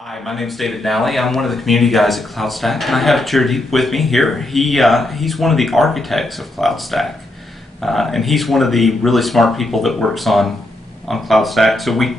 Hi, my name is David Nalley. I'm one of the community guys at CloudStack, and I have Chiradeep with me here. He uh, he's one of the architects of CloudStack, uh, and he's one of the really smart people that works on on CloudStack. So we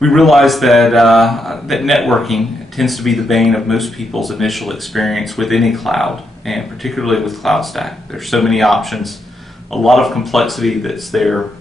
we realize that uh, that networking tends to be the bane of most people's initial experience with any cloud, and particularly with CloudStack. There's so many options, a lot of complexity that's there,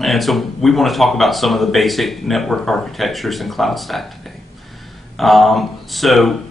and so we want to talk about some of the basic network architectures in CloudStack today. Um, so,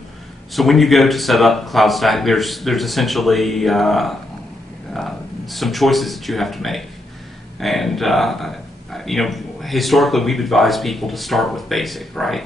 so when you go to set up CloudStack, there's there's essentially uh, uh, some choices that you have to make, and uh, you know historically we've advised people to start with basic, right?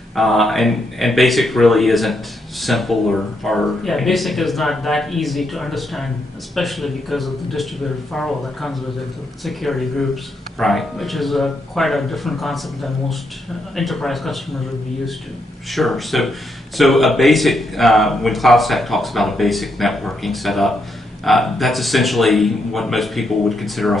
Uh, and and basic really isn't simple or or Yeah, basic is not that easy to understand, especially because of the distributed firewall that comes with it, the security groups, right. which is a, quite a different concept than most uh, enterprise customers would be used to. Sure. So, so a basic uh, when CloudStack talks about a basic networking setup, uh, that's essentially what most people would consider a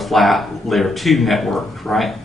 flat layer two network, right?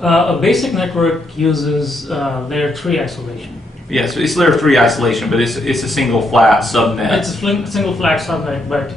Uh, a basic network uses uh, layer 3 isolation. Yes, it's layer three isolation, but it's it's a single flat subnet. It's a single flat subnet, but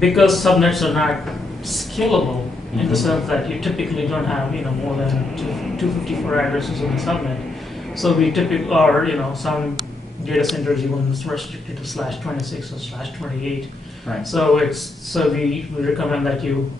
because subnets are not scalable in the sense that you typically don't have you know more than two, 254 addresses on the subnet, so we typically are you know some data centers even restricted to slash 26 or slash 28. right. So it's so we, we recommend that you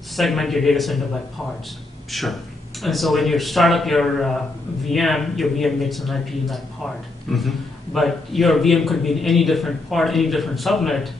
segment your data center by parts. Sure. And so when you start up your uh, VM, your VM gets an IP in that part Mm-hmm. but your VM could be in any different part, any different subnet,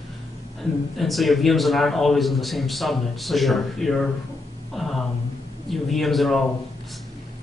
and, and so your VMs are not always in the same subnet. So Sure. your your um, your VMs are all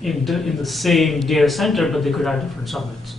in the, in the same data center, but they could have different subnets.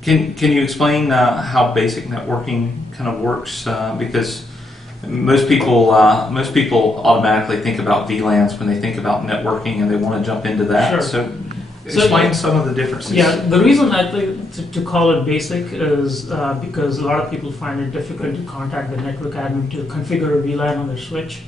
Can can you explain uh, how basic networking kind of works? Uh, because most people uh, most people automatically think about VLANs when they think about networking, and they want to jump into that. Sure. So, So, explain some of the differences. Yeah, the reason I think to, to call it basic is uh, because a lot of people find it difficult to contact the network admin to configure a VLAN on their switch.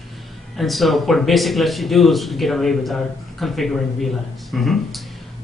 And so what basic lets you do is to get away without configuring VLANs. hmm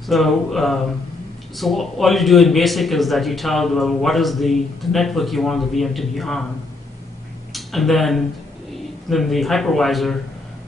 So, um, so all you do in basic is that you tell well, what is the, the network you want the VM to be on, and then then the hypervisor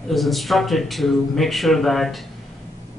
is instructed to make sure that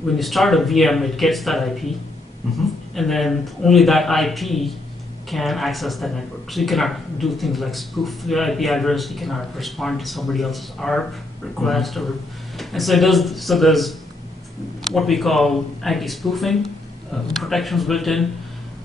when you start a VM, it gets that IP, hmm and then only that IP can access that network. So you cannot do things like spoof the IP address. You cannot respond to somebody else's ARP request, or and so it does. So there's what we call anti-spoofing uh, protections built in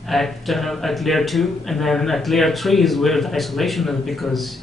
at uh, at layer two, and then at layer three is where the isolation is because.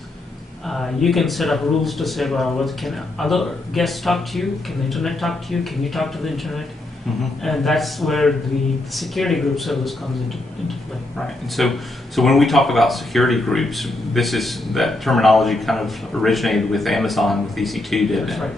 Uh, you can set up rules to say, well, what can other guests talk to you? Can the internet talk to you? Can you talk to the internet? hmm and that's where the security group service comes into, into play. Right. And so, so when we talk about security groups, this is that terminology kind of originated with Amazon with EC2, didn't That's it? right.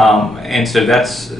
Um, and so that's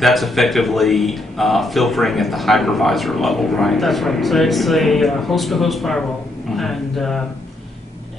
that's effectively uh, filtering at the hypervisor level, right? That's right. So it's a uh, host-to-host firewall, Mhm. and uh,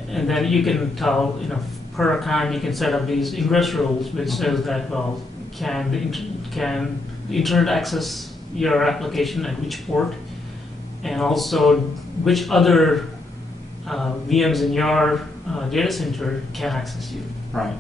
and then you can tell, you know, per account you can set up these ingress rules, which says that well, can the inter- can the internet access your application at which port, and also which other uh, VMs in your uh, data center can access you. Right.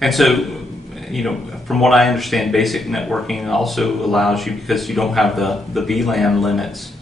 And so, you know, from what I understand, basic networking also allows you because you don't have the the VLAN limits.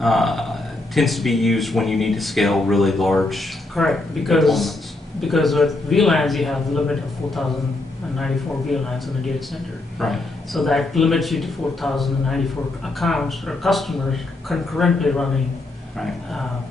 Uh, tends to be used when you need to scale really large Correct, because deployments. Because with VLANs, you have a limit of 4,094 VLANs in a data center. Right. So that limits you to 4,094 accounts or customers concurrently running Right. uh,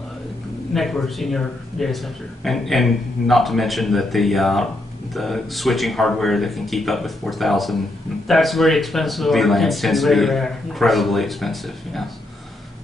uh, networks in your data center. And and not to mention that the uh, the switching hardware that can keep up with 4,000 That's very expensive. or VLANs tends to very be rare. Yes. incredibly expensive. Yes.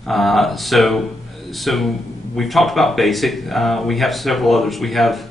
Uh, so so we've talked about basic. Uh, we have several others. We have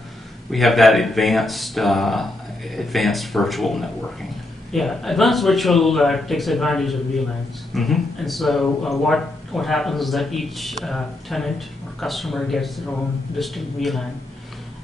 we have that advanced uh, advanced virtual networking. Yeah, advanced virtual uh, takes advantage of VLANs. Mm-hmm. And so uh, what what happens is that each uh, tenant or customer gets their own distinct VLAN,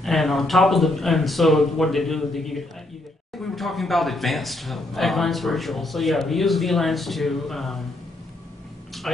and on top of the and so what they do they get you get We were talking about advanced. Uh, Advanced virtual. So yeah, we use VLANs to um,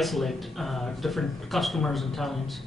isolate uh, different customers and talents.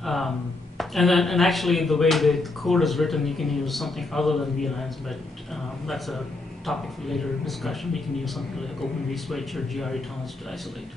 Um, and then, and actually, the way the code is written, you can use something other than VLANs, but um, that's a topic for later discussion. We can use something like Open vSwitch or GRE tunnels to isolate.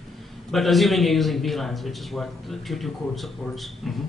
But assuming you're using VLANs, which is what the 2.2 code supports, Mhm.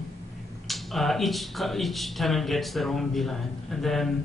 uh, each each tenant gets their own VLAN, and then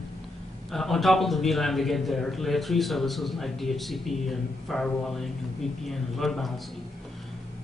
uh, on top of the VLAN, they get their layer three services like DHCP and firewalling and VPN and load balancing.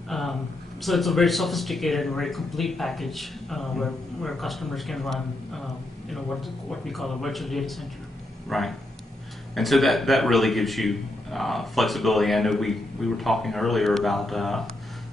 Um, so it's a very sophisticated, and very complete package uh, where where customers can run, um, you know, what what we call a virtual data center. Right. And so that, that really gives you uh, flexibility. I know we, we were talking earlier about uh,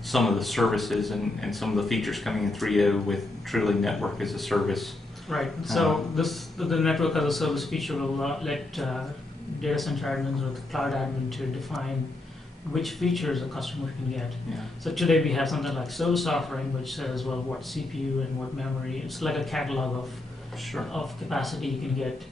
some of the services and, and some of the features coming in 3.0 with truly network as a service. Right. So Uh-huh. this the network as a service feature will let uh, data center admins or the cloud admin to define which features a customer can get. Yeah. So today we have something like service offering, which says, well, what CPU and what memory. It's like a catalog of, Sure. of capacity you can get.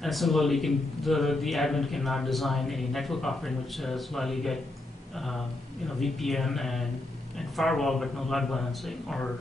And similarly, you can, the, the admin can now design a network offering, which says, well, you get, uh, you know, VPN and, and firewall, but no load balancing. Or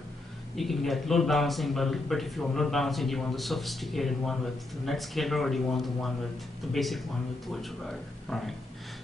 you can get load balancing, but, but if you want load balancing, do you want the sophisticated one with the Netscaler, or do you want the one with, the basic one with the virtual router? Right.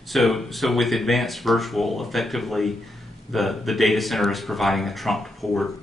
So, so with advanced virtual, effectively, the, the data center is providing a trunked port,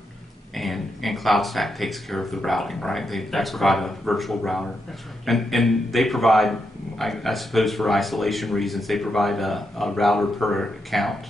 and, and CloudStack takes care of the routing, right? They, they provide a virtual router. That's right. And, and they provide, I, I suppose for isolation reasons, they provide a, a router per account.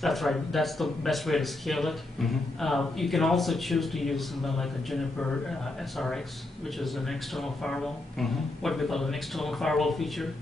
That's right. That's the best way to scale it. Mm-hmm. Uh, you can also choose to use something like a Juniper uh, SRX, which is an external firewall, Mm-hmm. what we call an external firewall feature.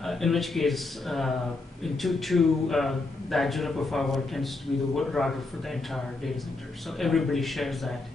Uh, in which case, uh, in 2.2, uh, that Juniper firewall tends to be the router for the entire data center. So everybody shares that.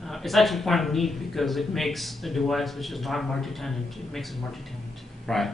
Uh, it's actually quite neat because it makes a device which is not multi-tenant, it makes it multi-tenant. Right.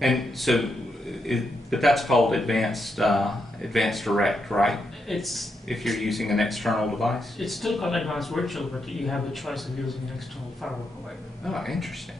And so, it, but that's called advanced, uh, advanced direct, right? It's If you're using an external device. it's still called advanced virtual, but you have the choice of using an external firewall provider. Oh, interesting.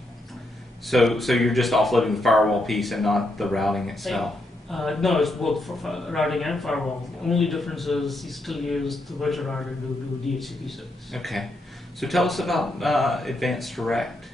So, so you're just offloading the firewall piece and not the routing itself. Uh, no, it's both for routing and firewall. The only difference is you still use the virtual router to do DHCP service. Okay. So tell us about uh, advanced direct.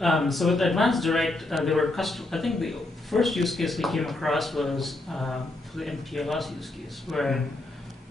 Um, so with Advanced Direct, uh, there were custom. I think the first use case we came across was uh, for the MPLS use case, where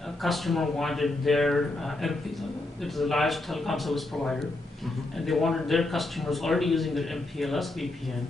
a customer wanted their uh, MP, was a large telecom service provider, Mhm. and they wanted their customers already using their MPLS VPN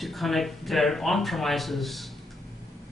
to connect their on-premises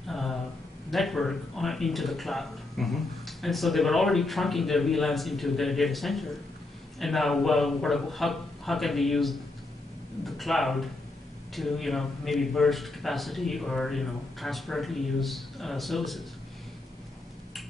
uh, network on, into the cloud. Mhm. And so they were already trunking their VLANs into their data center. And now, well, what, how, how can they use the cloud to, you know, maybe burst capacity or, you know, transparently use uh, services?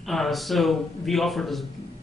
Uh, so we offered this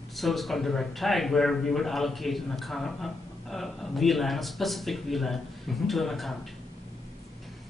service called Direct Tag where we would allocate an account, a, a, VLAN, a specific VLAN Mhm. to an account.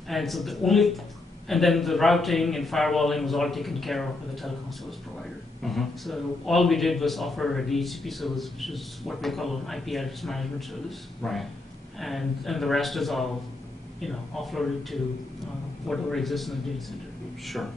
And so the only, and then the routing and firewalling was all taken care of by the telecom service provider. Mhm. So all we did was offer a DHCP service, which is what we call an IP address management service, Right. And and the rest is all, you know, offloaded to uh, whatever exists in the data center. Sure.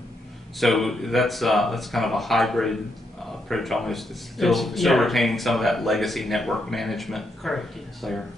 So that's uh, that's kind of a hybrid uh, approach almost. It's still, It's- still yeah. retaining some of that legacy network management Correct. Yes. layer.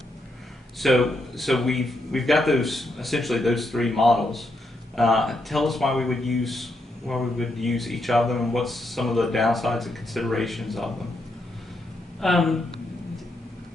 So so we've we've got those essentially those three models. Uh, tell us why we would use why we would use each of them and what's some of the downsides and considerations of them. Um,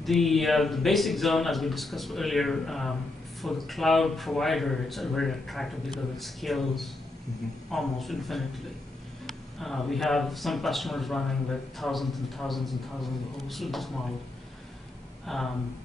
the uh, the basic zone, as we discussed earlier, um, for the cloud provider, it's very attractive because it scales almost infinitely. Uh, we have some customers running with thousands and thousands and thousands of hosts with this model. Um,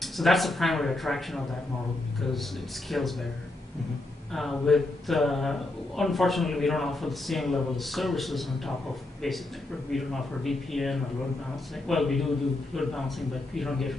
so that's the primary attraction of that model because it scales better. Mhm. Uh, with uh, unfortunately, we don't offer the same level of services on top of basic network. We don't offer VPN or load balancing. Well, we do do load balancing, but you don't get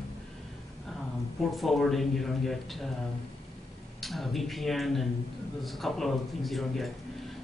um, port forwarding. You don't get uh, uh, VPN, and there's a couple of other things you don't get.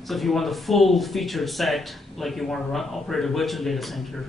So if you want the full feature set, like you want to run, operate a virtual data center,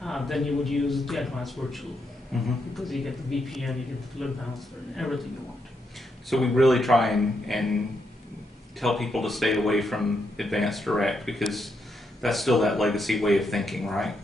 uh, then you would use the advanced virtual Mhm. because you get the VPN, you get the load balancer, and everything you want. So we really try and, and tell people to stay away from advanced direct because that's still that legacy way of thinking, right?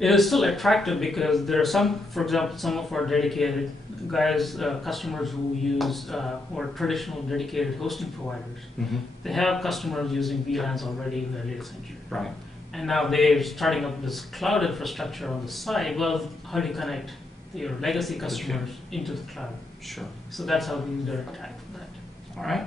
It is still attractive because there are some, for example, some of our dedicated guys, uh, customers who use uh, are traditional dedicated hosting providers. Mm-hmm. They have customers using VLANs already in their data center, Right. and now they're starting up this cloud infrastructure on the side. Well, how do you connect your legacy customers into the cloud? Sure. So that's how we Direct Tag for that. All right.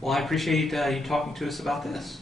Well, I appreciate uh, you talking to us about this.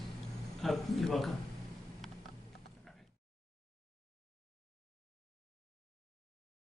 Uh, you're welcome.